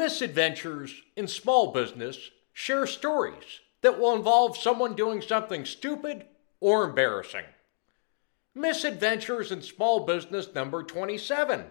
Misadventures in small business share stories that will involve someone doing something stupid or embarrassing. Misadventures in small business number 27.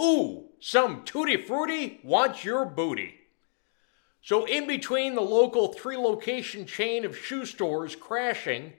Ooh, some tutti frutti wants your booty. So, in between the local three location chain of shoe stores crashing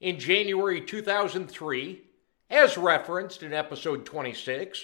in January 2003, as referenced in episode 26,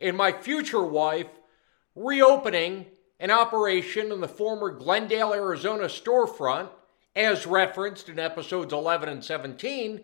and my future wife reopening an operation in the former Glendale, Arizona storefront, as referenced in episodes 11 and 17,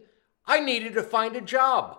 I needed to find a job.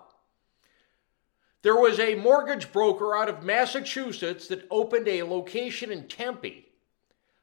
There was a mortgage broker out of Massachusetts that opened a location in Tempe.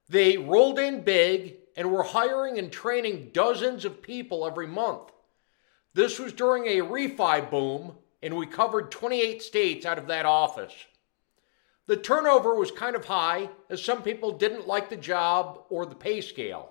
They rolled in big and were hiring and training dozens of people every month. This was during a refi boom, and we covered 28 states out of that office. The turnover was kind of high, as some people didn't like the job or the pay scale.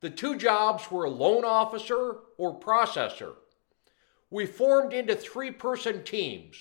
The two jobs were loan officer or processor. We formed into three person teams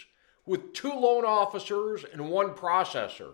with two loan officers and one processor.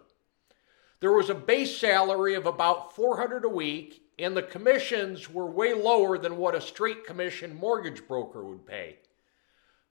There was a base salary of about 400 a week and the commissions were way lower than what a straight commission mortgage broker would pay.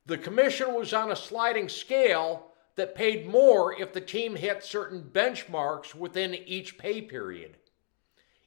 The commission was on a sliding scale that paid more if the team hit certain benchmarks within each pay period.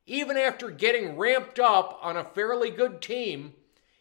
Even after getting ramped up on a fairly good team,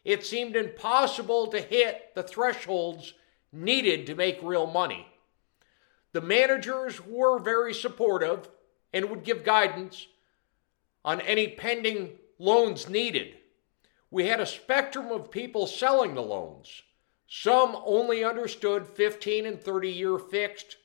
it seemed impossible to hit the thresholds needed to make real money. The managers were very supportive and would give guidance on any pending loans needed. We had a spectrum of people selling the loans. Some only understood 15 and 30 year fixed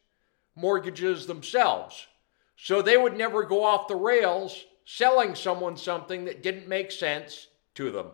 mortgages themselves. So they would never go off the rails selling someone something that didn't make sense to them.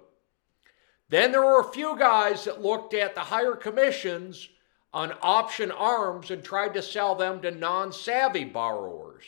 Then there were a few guys that looked at the higher commissions on option arms and tried to sell them to non savvy borrowers.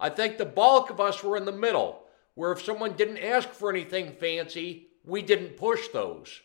I think the bulk of us were in the middle, where if someone didn't ask for anything fancy, we didn't push those.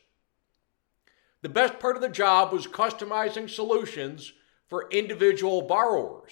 The best part of the job was customizing solutions for individual borrowers.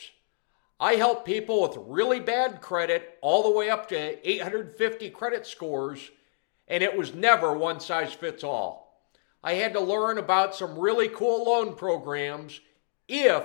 I help people with really bad credit all the way up to 850 credit scores, and it was never one size fits all. I had to learn about some really cool loan programs if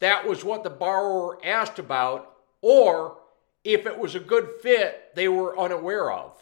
that was what the borrower asked about or if it was a good fit they were unaware of.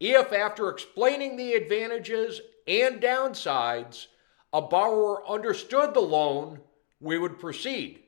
If, after explaining the advantages and downsides, a borrower understood the loan, we would proceed.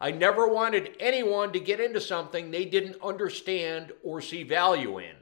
I never wanted anyone to get into something they didn't understand or see value in.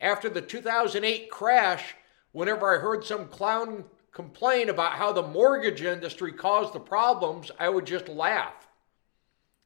After the 2008 crash, whenever I heard some clown complain about how the mortgage industry caused the problems, I would just laugh.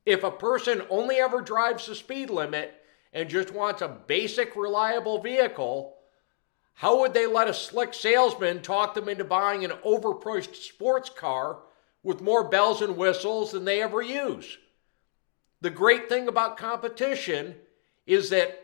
If a person only ever drives the speed limit and just wants a basic, reliable vehicle, how would they let a slick salesman talk them into buying an overpriced sports car with more bells and whistles than they ever use? The great thing about competition is that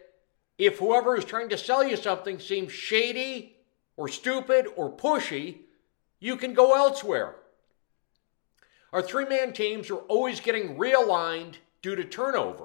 if whoever is trying to sell you something seems shady or stupid or pushy, you can go elsewhere. Our three man teams are always getting realigned due to turnover.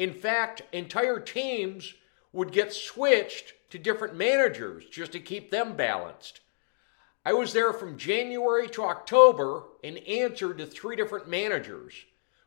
In fact, entire teams would get switched to different managers just to keep them balanced. I was there from January to October and answered to three different managers,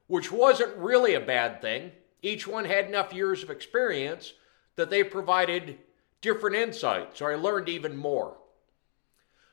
which wasn't really a bad thing. Each one had enough years of experience that they provided different insights, so I learned even more.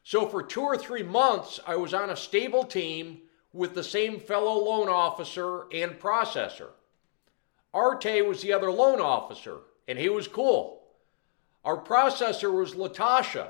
So, for two or three months, I was on a stable team with the same fellow loan officer and processor. Arte was the other loan officer, and he was cool. Our processor was Latasha,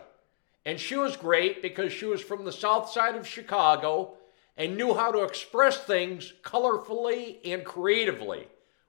and she was great because she was from the south side of Chicago and knew how to express things colorfully and creatively,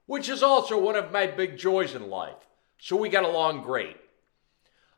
which is also one of my big joys in life. So we got along great.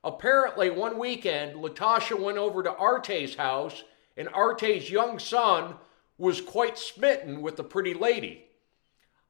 Apparently, one weekend, Latasha went over to Arte's house, and Arte's young son was quite smitten with the pretty lady.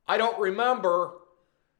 I don't remember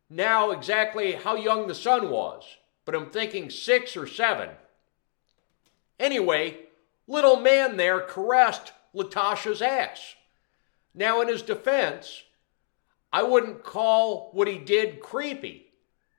now exactly how young the son was, but I'm thinking six or seven. Anyway, little man there caressed Latasha's ass. Now, in his defense, I wouldn't call what he did creepy.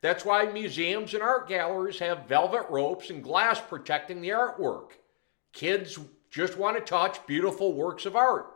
That's why museums and art galleries have velvet ropes and glass protecting the artwork. Kids just want to touch beautiful works of art.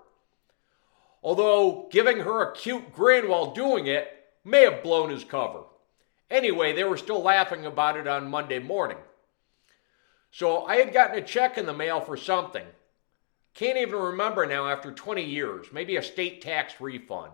Although giving her a cute grin while doing it may have blown his cover. Anyway, they were still laughing about it on Monday morning. So I had gotten a check in the mail for something. Can't even remember now after 20 years, maybe a state tax refund.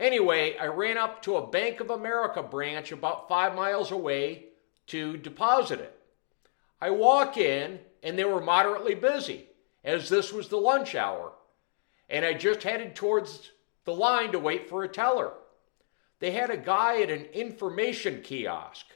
Anyway, I ran up to a Bank of America branch about five miles away to deposit it. I walk in, and they were moderately busy, as this was the lunch hour, and I just headed towards the line to wait for a teller. They had a guy at an information kiosk,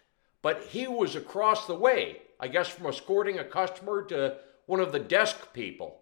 but he was across the way, I guess from escorting a customer to one of the desk people.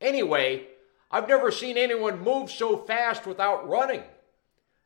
Anyway, I've never seen anyone move so fast without running.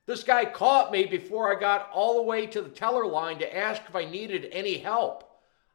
This guy caught me before I got all the way to the teller line to ask if I needed any help.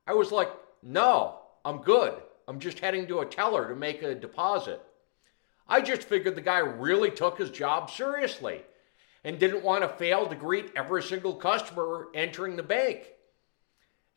I was like, no, I'm good. I'm just heading to a teller to make a deposit. I just figured the guy really took his job seriously and didn't want to fail to greet every single customer entering the bank.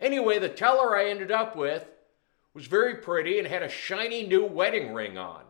Anyway, the teller I ended up with was very pretty and had a shiny new wedding ring on.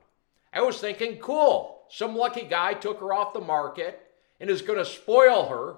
I was thinking, cool, some lucky guy took her off the market and is going to spoil her,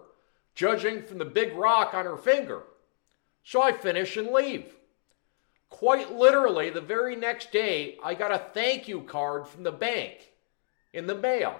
judging from the big rock on her finger. So I finish and leave. Quite literally, the very next day, I got a thank you card from the bank in the mail.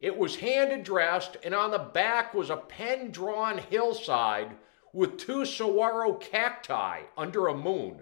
It was hand addressed, and on the back was a pen drawn hillside with two saguaro cacti under a moon.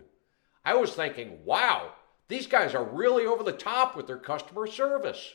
I was thinking, wow, these guys are really over the top with their customer service.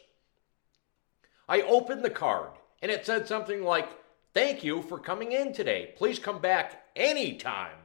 I opened the card, and it said something like, Thank you for coming in today. Please come back anytime.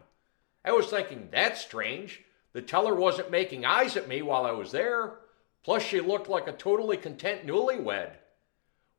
I was thinking, that's strange. The teller wasn't making eyes at me while I was there. Plus, she looked like a totally content newlywed.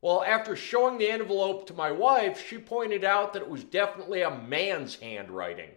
Well, after showing the envelope to my wife, she pointed out that it was definitely a man's handwriting.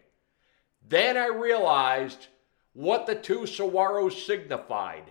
Then I realized what the two saguaros signified.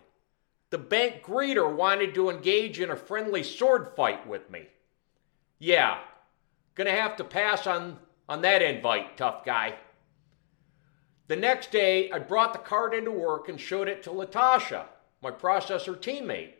The bank greeter wanted to engage in a friendly sword fight with me. Yeah, gonna have to pass on, on that invite, tough guy. The next day, I brought the card into work and showed it to Latasha, my processor teammate.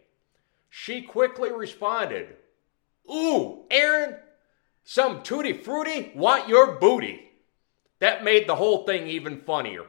She quickly responded, Ooh, Aaron, some tutti frutti want your booty. That made the whole thing even funnier.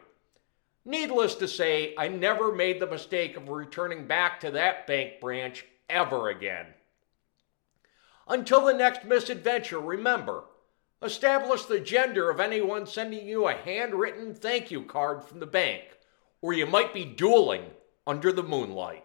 Needless to say, I never made the mistake of returning back to that bank branch ever again. Until the next misadventure, remember establish the gender of anyone sending you a handwritten thank you card from the bank, or you might be dueling under the moonlight.